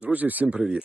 Друзі, всім привіт!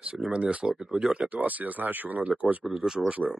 Сьогодні в мене є слово підбадьорення до вас, і я знаю, що воно для когось буде дуже важливим.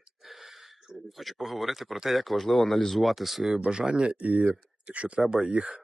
Хочу поговорити про те, як важливо аналізувати свої бажання, і якщо треба їх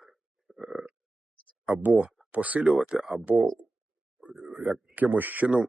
е, або посилювати, або е, якимось чином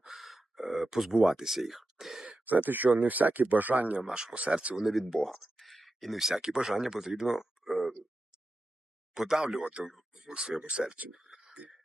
е, позбуватися їх. Знаєте, що не всякі бажання в нашому серці вони від Бога. І не всякі бажання потрібно подавлювати в своєму серці.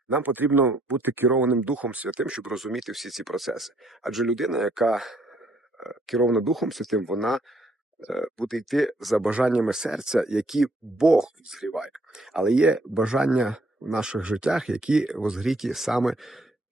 Нам потрібно бути керованим Духом Святим, щоб розуміти всі ці процеси. Адже людина, яка е, керована Духом Святим, вона е, буде йти за бажаннями серця, які Бог згріває. Але є бажання в наших життях, які возгріті саме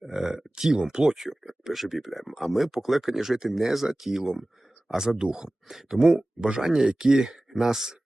е, тілом, плоттю, як пише Біблія. А ми покликані жити не за тілом, а за духом. Тому бажання, які нас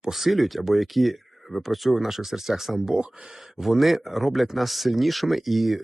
посилюють, або які випрацьовує в наших серцях сам Бог, вони роблять нас сильнішими і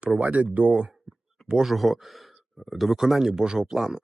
провадять до Божого, до виконання Божого плану.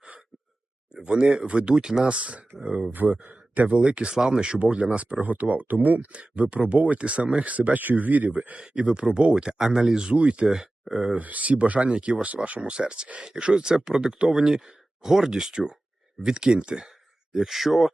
Вони ведуть нас е, в те велике славне, що Бог для нас приготував. Тому випробовуйте самих себе, чи в вірі ви, і випробовуйте, аналізуйте е, всі бажання, які у вас в вашому серці. Якщо це продиктовані гордістю, відкиньте. Якщо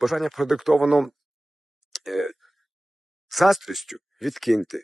бажання продиктовано е, заздрістю, відкиньте,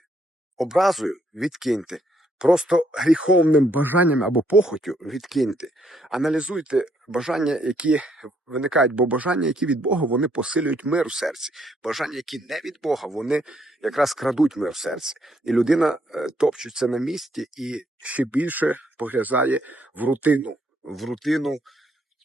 образою відкиньте, просто гріховним бажанням або похотю відкиньте. Аналізуйте бажання, які виникають, бо бажання, які від Бога, вони посилюють мир в серці. Бажання, які не від Бога, вони якраз крадуть мир в серці. І людина е, топчеться на місці і ще більше погрязає в рутину, в рутину,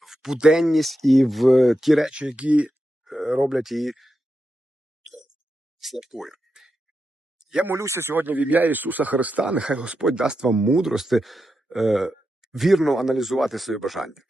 в буденність і в ті речі, які е, роблять її слабкою. Я молюся сьогодні в ім'я Ісуса Христа. Нехай Господь дасть вам мудрости е, вірно аналізувати свої бажання,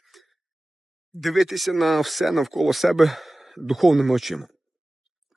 дивитися на все навколо себе духовними очима,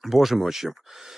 Божими очима.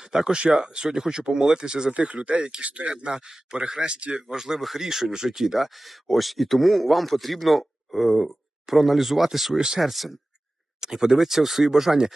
Також я сьогодні хочу помолитися за тих людей, які стоять на перехресті важливих рішень в житті. Да? Ось і тому вам потрібно е, проаналізувати своє серце і подивитися в свої бажання.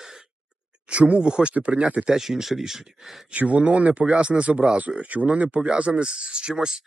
Чому ви хочете прийняти те чи інше рішення? Чи воно не пов'язане з образою, чи воно не пов'язане з чимось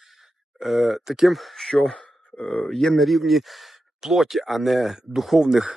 е, таким, що е, є на рівні плоті, а не духовних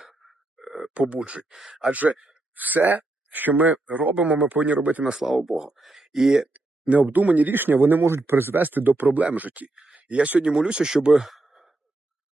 е, побуджень? Адже все, що ми робимо, ми повинні робити на славу Бога. І необдумані рішення вони можуть призвести до проблем в житті. І я сьогодні молюся, щоб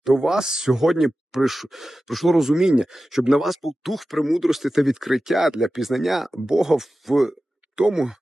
до вас сьогодні прийшло, розуміння, щоб на вас був дух премудрості та відкриття для пізнання Бога в тому е,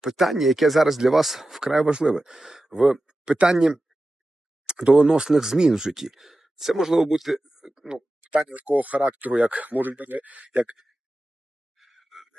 питанні, яке зараз для вас вкрай важливе, в питанні доленосних змін в житті. Це можливо бути ну, питання такого характеру, як можуть бути як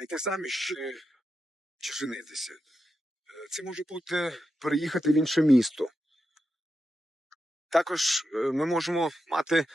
йти самі чи, чи женитися. Е, Це може бути переїхати в інше місто. Також е, ми можемо мати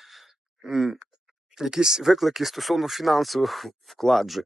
якісь виклики стосовно фінансових вкладжень.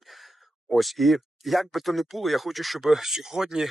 Ось і як би то не було, я хочу, щоб сьогодні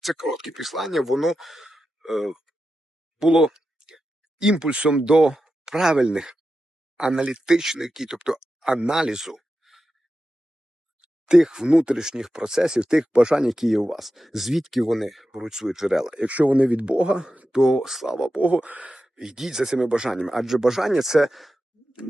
це коротке післання, воно е, було імпульсом до правильних аналітичних, тобто аналізу тих внутрішніх процесів, тих бажань, які є у вас, звідки вони беруть свої джерела. Якщо вони від Бога, то слава Богу, йдіть за цими бажаннями. Адже бажання це,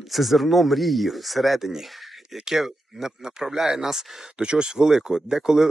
це зерно мрії всередині. Яке направляє нас до чогось великого, деколи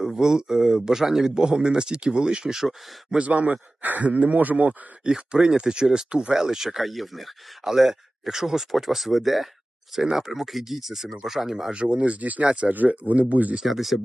е, бажання від Бога не настільки величні, що ми з вами не можемо їх прийняти через ту велич, яка є в них. Але якщо Господь вас веде, в цей напрямок йдіть за цими бажаннями, адже вони здійсняться, адже вони будуть здійснятися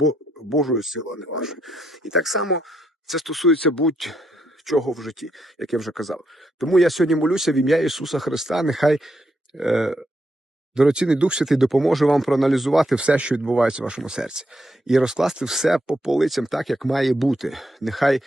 Божою силою, а не вашою. І так само це стосується будь-чого в житті, як я вже казав. Тому я сьогодні молюся в ім'я Ісуса Христа. Нехай е, дорогоцінний Дух Святий допоможе вам проаналізувати все, що відбувається в вашому серці, і розкласти все по полицям так, як має бути. Нехай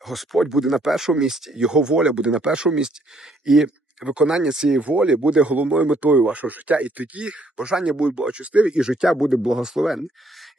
Господь буде на першому місці, Його воля буде на першому місці. І виконання цієї волі буде головною метою вашого життя, і тоді бажання будуть благочестиві, і життя буде благословенне.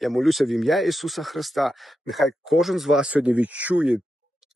Я молюся в ім'я Ісуса Христа. Нехай кожен з вас сьогодні відчує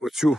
оцю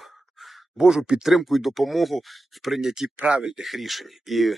Божу підтримку і допомогу в прийнятті правильних рішень і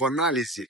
в аналізі,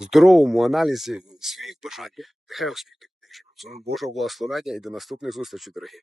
здоровому аналізі своїх бажань. Нехай допоможе. Божого благословення і до наступних зустрічей, дорогі.